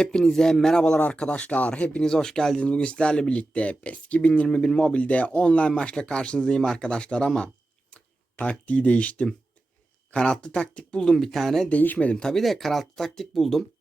Hepinize merhabalar arkadaşlar. Hepiniz hoş geldiniz. Bugün sizlerle birlikte PES 2021 mobilde online maçla karşınızdayım arkadaşlar ama taktiği değiştim. Kanatlı taktik buldum bir tane. Değişmedim. Tabi de kanatlı taktik buldum.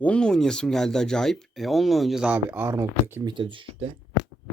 Onunla oynayasım geldi acayip. E, onunla oynayacağız abi. Arnold'daki mite düşüşte.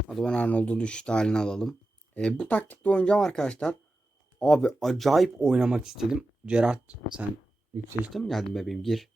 Hadi ben Arnold'un düşüşte halini alalım. E, bu taktikle oynayacağım arkadaşlar. Abi acayip oynamak istedim. Gerard sen yükselişte mi geldin bebeğim? Gir.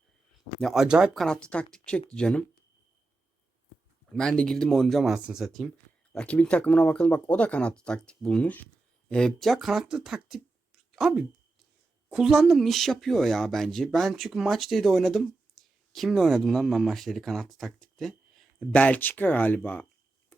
Ya acayip kanatlı taktik çekti canım. Ben de girdim oynayacağım aslında satayım. Rakibin takımına bakalım bak o da kanatlı taktik bulmuş. Ee, ya kanatlı taktik abi kullandım iş yapıyor ya bence. Ben çünkü maçta da oynadım. Kimle oynadım lan ben maçları kanatlı taktikte? Belçika galiba.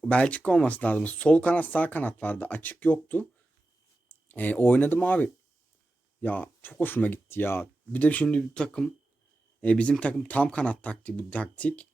Belçika olması lazım. Sol kanat sağ kanat vardı. Açık yoktu. Ee, oynadım abi. Ya çok hoşuma gitti ya. Bir de şimdi bir takım e, bizim takım tam kanat taktiği bu taktik.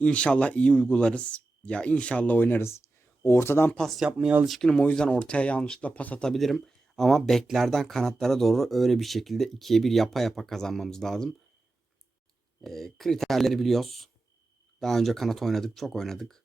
İnşallah iyi uygularız. Ya inşallah oynarız. Ortadan pas yapmaya alışkınım. O yüzden ortaya yanlışlıkla pas atabilirim. Ama beklerden kanatlara doğru öyle bir şekilde ikiye bir yapa yapa kazanmamız lazım. E, kriterleri biliyoruz. Daha önce kanat oynadık. Çok oynadık.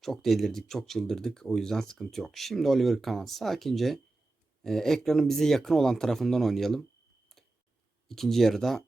Çok delirdik. Çok çıldırdık. O yüzden sıkıntı yok. Şimdi Oliver Kahn sakince e, ekranın bize yakın olan tarafından oynayalım. İkinci yarıda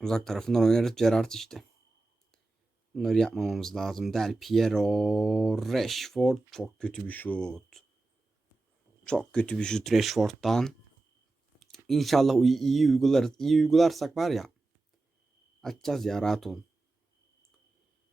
Uzak tarafından oynarız Gerrard işte. Bunları yapmamamız lazım. Del Piero, Rashford çok kötü bir şut. Çok kötü bir şut Rashford'dan. İnşallah iyi, uygularız. İyi uygularsak var ya. Açacağız ya rahat olun.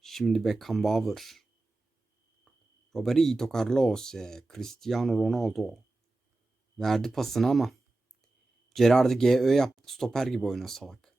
Şimdi Beckenbauer. Roberto Carlos. Cristiano Ronaldo. Verdi pasını ama. Gerard'ı GÖ yaptı. Stoper gibi oynuyor salak.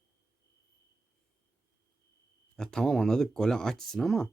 Ya tamam anladık gole açsın ama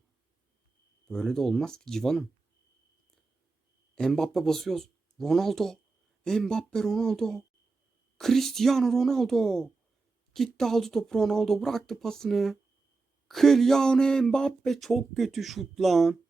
böyle de olmaz ki civanım. Mbappe basıyoruz. Ronaldo. Mbappe Ronaldo. Cristiano Ronaldo. Gitti aldı topu Ronaldo bıraktı pasını. Kylian Mbappe çok kötü şut lan.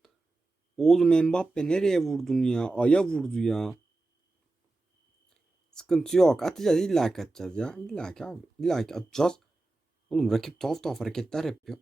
Oğlum Mbappe nereye vurdun ya? Aya vurdu ya. Sıkıntı yok. Atacağız illa ki atacağız ya. İlla ki abi. İlla ki atacağız. Oğlum rakip tuhaf tuhaf hareketler yapıyor.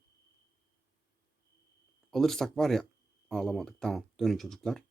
Alırsak var ya. Ağlamadık. Tamam. Dönün çocuklar.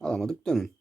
Alamadık dönün.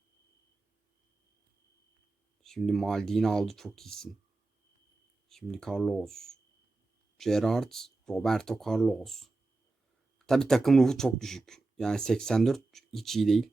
Şimdi Maldini aldı. Çok iyisin. Şimdi Carlos. Gerard. Roberto Carlos. Tabi takım ruhu çok düşük. Yani 84 hiç iyi değil.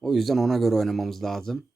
O yüzden ona göre oynamamız lazım.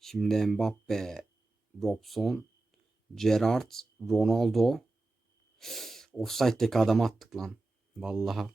Şimdi Mbappe. Robson. Gerard, Ronaldo. Offside'deki adamı attık lan. Vallahi.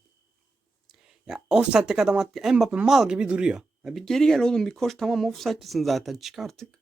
Ya offside'deki adam attık. Mbappe mal gibi duruyor. Ya bir geri gel oğlum bir koş tamam offside'dasın zaten çık artık.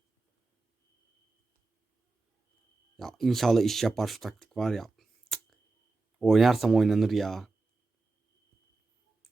Ya inşallah iş yapar şu taktik var ya. Cık. Oynarsam oynanır ya.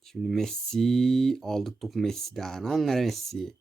Şimdi Messi aldık topu Messi'den. Ankara Messi.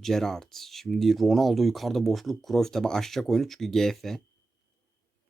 Gerard. Şimdi Ronaldo yukarıda boşluk. Cruyff tabi açacak oyunu çünkü GF.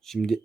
Şimdi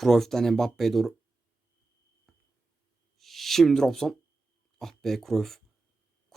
Cruyff'tan Mbappe'ye doğru. Şimdi Robson. Ah be Cruyff.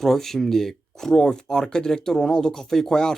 Cruyff şimdi. Cruyff arka direkte Ronaldo kafayı koyar.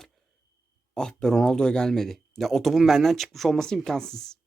Ah be Ronaldo'ya gelmedi. Ya o topun benden çıkmış olması imkansız.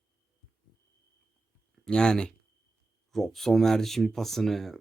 Yani. Robson verdi şimdi pasını.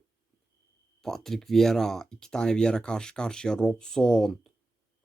Patrick Vieira. iki tane Vieira karşı karşıya. Robson.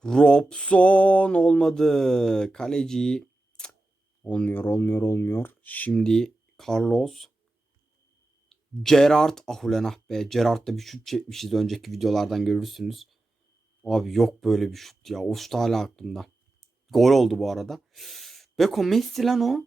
Robson olmadı. Kaleci. Olmuyor olmuyor olmuyor. Şimdi Carlos. Gerard. Ah ulan ah be. Gerard'da bir şut çekmişiz önceki videolardan görürsünüz. Abi yok böyle bir şut ya. O şut hala aklımda. Gol oldu bu arada. Beko Messi lan o.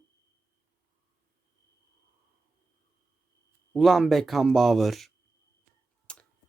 Ulan Beckenbauer.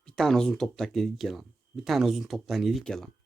Bir tane uzun toptak yedik ya lan. Bir tane uzun toptan yedik ya lan.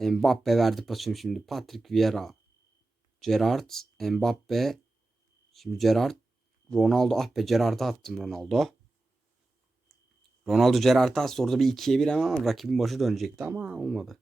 Mbappe verdi pasını şimdi. Patrick Vieira. Gerard. Mbappe. Şimdi Gerard. Ronaldo. Ah be Gerard'a attım Ronaldo. Ronaldo Gerard'a attı. Orada bir ikiye bir ama rakibin başı dönecekti ama olmadı.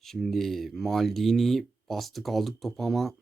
Şimdi Maldini bastık aldık topu ama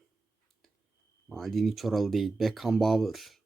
Maldini çoralı değil. Beckenbauer.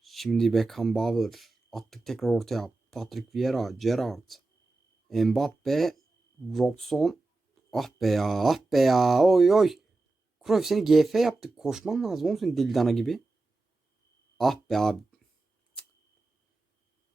Şimdi Beckenbauer. Attık tekrar ortaya. Patrick Vieira, Gerard. Mbappe, Robson. Ah be ya, ah be ya. Oy oy. Cruyff seni GF yaptık. Koşman lazım oğlum senin deli dana gibi. Ah be abi.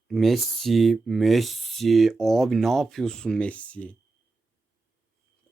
Messi, Messi. Abi ne yapıyorsun Messi?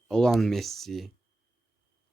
Ulan Messi.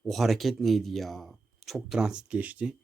O hareket neydi ya? Çok transit geçti.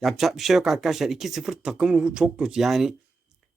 Yapacak bir şey yok arkadaşlar. 2-0 takım ruhu çok kötü. Yani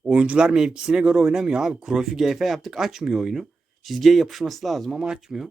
oyuncular mevkisine göre oynamıyor abi. Cruyff'u GF yaptık açmıyor oyunu. Çizgiye yapışması lazım ama açmıyor.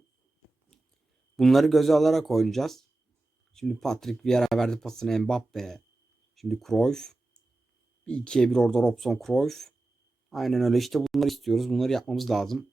Bunları göze alarak oynayacağız. Şimdi Patrick Vieira verdi pasını Mbappe. Şimdi Cruyff. Bir ikiye bir orada Robson Cruyff. Aynen öyle işte bunları istiyoruz. Bunları yapmamız lazım.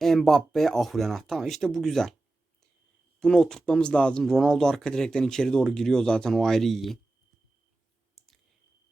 Mbappe Ahulena. Tamam işte bu güzel. Bunu oturtmamız lazım. Ronaldo arka direkten içeri doğru giriyor zaten o ayrı iyi.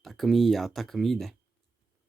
Takım iyi ya takım iyi de.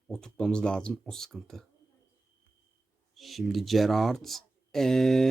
Oturtmamız lazım o sıkıntı. Şimdi Gerrard.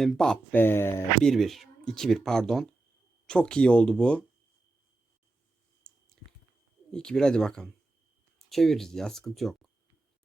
Mbappe. 1-1. 2-1 pardon. Çok iyi oldu bu. 2-1 hadi bakalım. Çeviririz ya sıkıntı yok.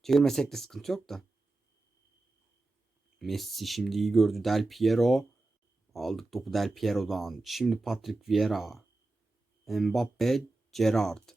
Çevirmesek de sıkıntı yok da. Messi şimdi iyi gördü. Del Piero. Aldık topu Del Piero'dan. Şimdi Patrick Vieira. Mbappe. Gerrard.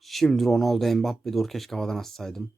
Şimdi Ronaldo Mbappe doğru keşke havadan atsaydım.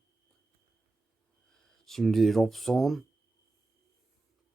Şimdi Robson.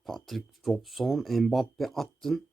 Patrick Robson. Mbappe attın.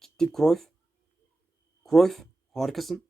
Gitti Cruyff. Cruyff harikasın.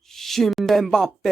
Şimdi Mbappe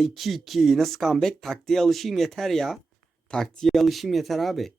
2-2. Nasıl comeback? Taktiğe alışayım yeter ya. Taktiğe alışayım yeter abi.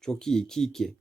Çok iyi 2-2.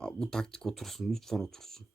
Abi Bu taktik otursun. Lütfen otursun.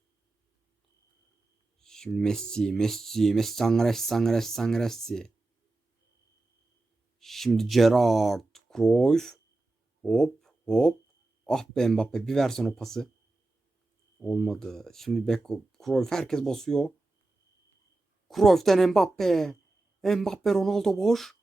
Şimdi Messi, Messi, Messi, Sangres, Sangres, Sangresi. Şimdi Gerrard, Cruyff. Hop, hop. Ah be Mbappe bir versen o pası. Olmadı. Şimdi Beko, Cruyff herkes basıyor. Cruyff'ten Mbappe. Mbappe Ronaldo boş.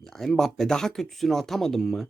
Ya Mbappe daha kötüsünü atamadın mı?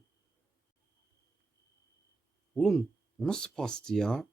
Oğlum o nasıl pastı ya?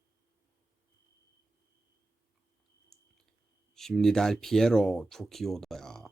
Şimdi Del Piero çok iyi o da ya.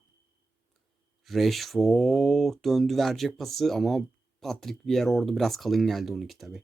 Rashford döndü verecek pası ama Patrick Vieira orada biraz kalın geldi onunki tabi.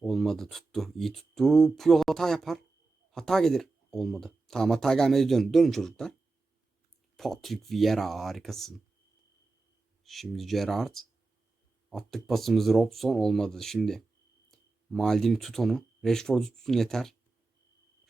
Olmadı tuttu. İyi tuttu. Puyol hata yapar. Hata gelir. Olmadı. Tamam hata gelmedi dön. Dönün çocuklar. Patrick Vieira harikasın. Şimdi Gerrard. Attık pasımızı Robson olmadı. Şimdi Maldini tut onu. Rashford'u tutsun yeter.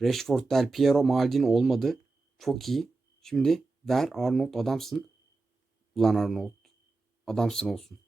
Rashford Del Piero Maldini olmadı. Çok iyi. Şimdi ver Arnold adamsın. Ulan Arnold. Adamsın olsun.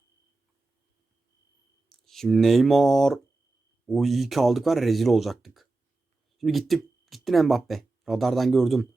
Şimdi Neymar. O iyi ki aldık var rezil olacaktık. Şimdi gittik. Gittin Mbappe. Radardan gördüm.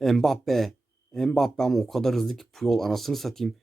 Mbappe. Mbappe ama o kadar hızlı ki Puyol anasını satayım.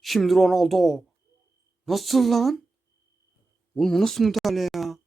Şimdi Ronaldo. Nasıl lan? Oğlum nasıl müdahale ya?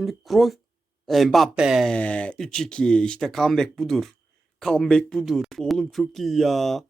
Şimdi Cruyff. Mbappe. 3-2. İşte comeback budur. Comeback budur. Oğlum çok iyi ya.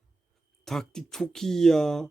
Taktik çok iyi ya.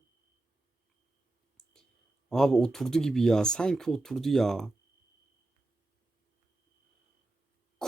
Abi oturdu gibi ya. Sanki oturdu ya.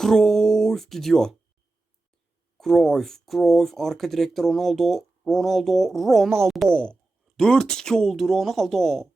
Cruyff gidiyor. Cruyff, Cruyff, arka direkte Ronaldo, Ronaldo, Ronaldo. 4-2 oldu Ronaldo.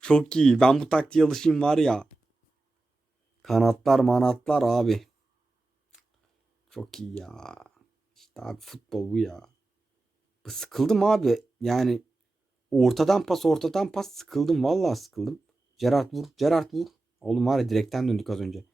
Çok iyi. Ben bu taktiğe alışayım var ya. Kanatlar manatlar abi. Çok iyi ya. İşte abi futbol bu ya. Sıkıldım abi. Yani ortadan pas ortadan pas sıkıldım. Vallahi sıkıldım. Gerard vur. Gerard vur. Oğlum var ya direkten döndük az önce.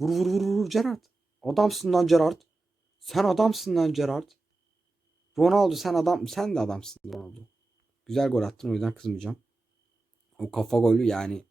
Vur vur vur vur Gerard. Adamsın lan Gerard. Sen adamsın lan Gerard. Ronaldo sen adam sen de adamsın Ronaldo. Güzel gol attın o yüzden kızmayacağım. O kafa golü yani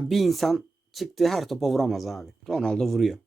bir insan çıktığı her topa vuramaz abi. Ronaldo vuruyor.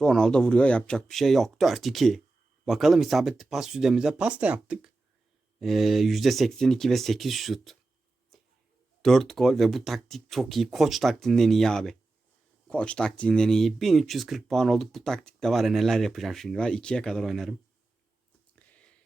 Ronaldo vuruyor yapacak bir şey yok. 4-2. Bakalım isabetli pas yüzdemize pas da yaptık. Ee, %82 ve 8 şut. 4 gol ve bu taktik çok iyi. Koç taktiğinden iyi abi. Koç taktiğinden iyi. 1340 puan olduk. Bu taktikte var ya neler yapacağım şimdi. Var 2'ye kadar oynarım.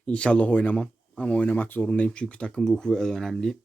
İnşallah oynamam. Ama oynamak zorundayım çünkü takım ruhu önemli.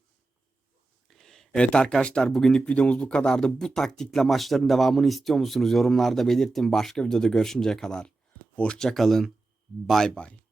Evet arkadaşlar bugünlük videomuz bu kadardı. Bu taktikle maçların devamını istiyor musunuz? Yorumlarda belirtin. Başka videoda görüşünceye kadar. Hoşça kalın. Bay bay.